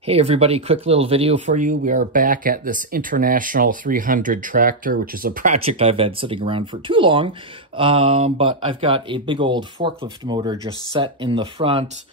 Hey everybody, quick little video for you. We are back at this International 300 tractor, which is a project I've had sitting around for too long. Um, but I've got a big old forklift motor just set in the front.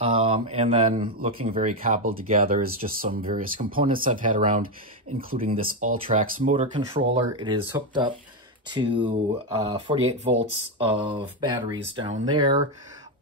Um, and then looking very cobbled together is just some various components I've had around, including this Alltrax motor controller. It is hooked up to uh, 48 volts of batteries down there.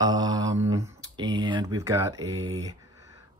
Um, and we've got a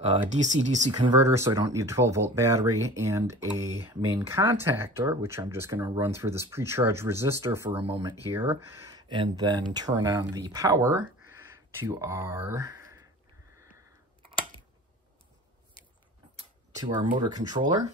DC-DC converter, so I don't need a 12-volt battery, and a main contactor, which I'm just going to run through this pre-charge resistor for a moment here, and then turn on the power to our to our motor controller.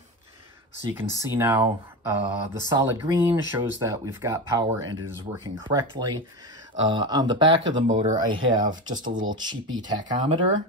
So you can see now uh, the solid green shows that we've got power and it is working correctly. Uh, on the back of the motor, I have just a little cheapy tachometer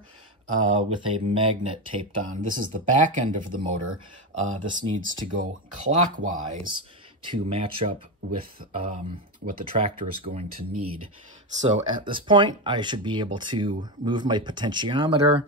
uh, with a magnet taped on. This is the back end of the motor. Uh, this needs to go clockwise to match up with um, what the tractor is going to need. So at this point, I should be able to move my potentiometer.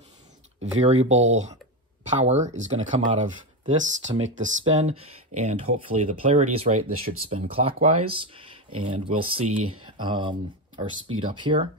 Variable power is going to come out of this to make this spin, and hopefully the polarity is right. This should spin clockwise, and we'll see um, our speed up here.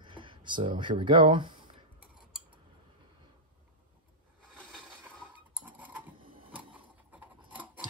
So here we go.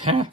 Okay.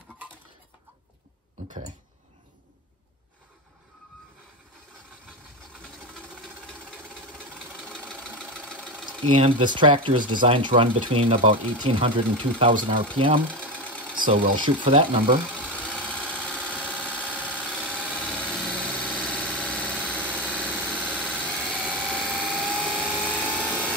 And this tractor is designed to run between about 1800 and 2000 RPM. So we'll shoot for that number.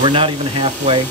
We're not even halfway.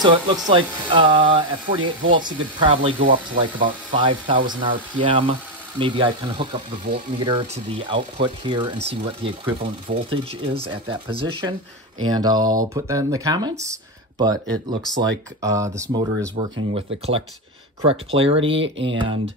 So it looks like uh, at 48 volts, you could probably go up to like about 5,000 RPM. Maybe I can hook up the voltmeter to the output here and see what the equivalent voltage is at that position. And I'll put that in the comments. But it looks like uh, this motor is working with the collect correct polarity and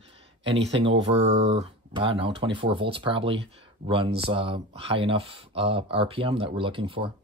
anything over, I don't know, 24 volts probably runs uh, high enough uh, RPM that we're looking for.